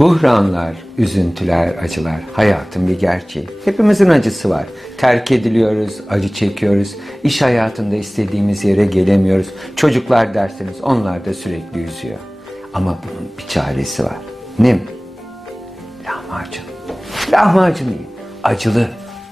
Buhranlar, üzüntüler, acılar hayatın bir gerçeği. Hepimizin acısı var. Terk ediliyoruz, acı çekiyoruz. İş hayatında istediğimiz yere gelemiyoruz. Çocuklar derseniz onlar da sürekli üzüyor. Ama bunun bir çaresi var. Ne mi? Lahmacun. Lahmacun yiyin. Acılı,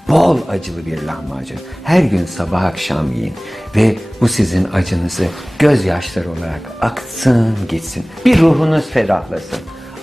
bol acılı bir lahmacun. Her gün sabah akşam yiyin. Ve bu sizin acınızı gözyaşları olarak aksın gitsin. Bir ruhunuz ferahlasın.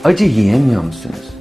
Acı yiyemiyor musunuz?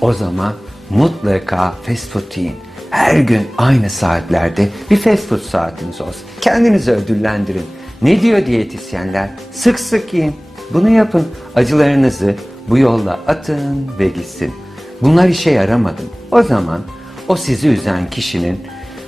O zaman mutlaka fast food yiyin. Her gün aynı saatlerde bir fast food saatiniz olsun. Kendinizi ödüllendirin. Ne diyor diyetisyenler? Sık sık yiyin. Bunu yapın. Acılarınızı bu yolla atın ve gitsin. Bunlar işe yaramadı. O zaman o sizi üzen kişinin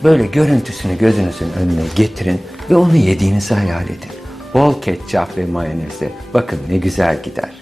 böyle görüntüsünü gözünüzün önüne getirin ve onu yediğinizi hayal edin. Bol ketçap ve mayoneze bakın ne güzel gider.